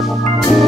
Música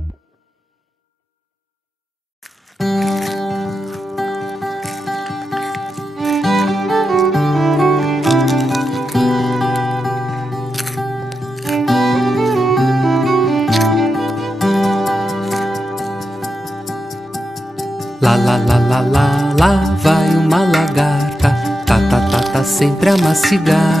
Lá, lá, lá, lá, lá, lá vai uma lagarta, tá, tá, tá, tá sempre a mastigar.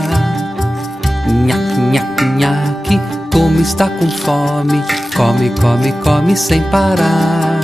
Nhaque, nhaque, nhaque, como está com fome, come, come, come sem parar.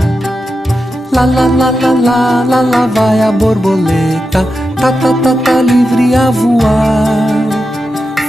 Lá, lá, lá, lá, lá, lá, lá vai a borboleta, tá, tá, tá, tá livre a voar.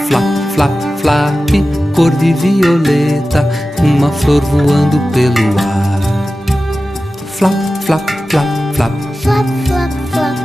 Flap, flap, flap, cor de violeta, uma flor voando pelo ar. Flap, flap, flap, flap, Flap, flap, flap.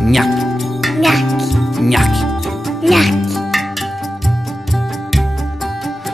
nhaque, Nhaque, nhaque. nhaque.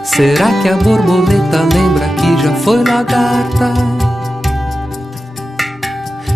Será que a borboleta lembra que já foi lagarta?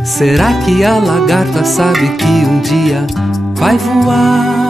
Será que a lagarta sabe que um dia vai voar?